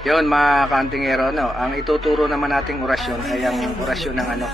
Yun mga kantingero, no? ang ituturo naman nating orasyon ay ang orasyon ng ano,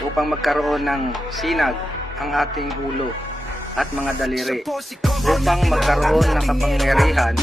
upang magkaroon ng sinag ang ating ulo at mga daliri upang magkaroon ng kapangyarihan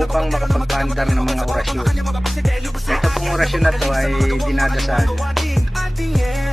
upang makapagpaandar ng mga orasyon. Ito pong orasyon na to ay dinadasal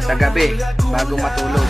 sa gabi bago matulog.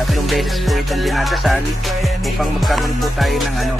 Tatlong beses po itong dinadasal upang magkaroon po tayo ng ano,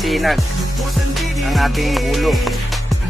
sinag ang ating ulo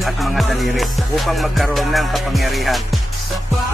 at mga daliri upang magkaroon ng kapangyarihan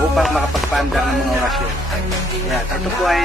upang makapagpandar ng mga orasyon. Yan. Ito po ay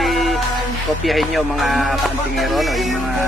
kopyahin nyo mga kaantingero, no? yung mga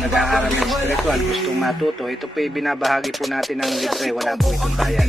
nag-aaral ng spiritual, gustong matuto. Ito po ay binabahagi po natin ng libre, wala po itong bayad.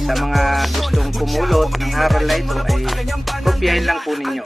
Sa mga gustong kumulot ng aral na ito ay kopyahin lang po ninyo.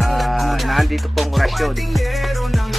Ah, nandito pong orasyon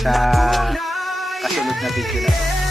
sa kasunod na video na ito.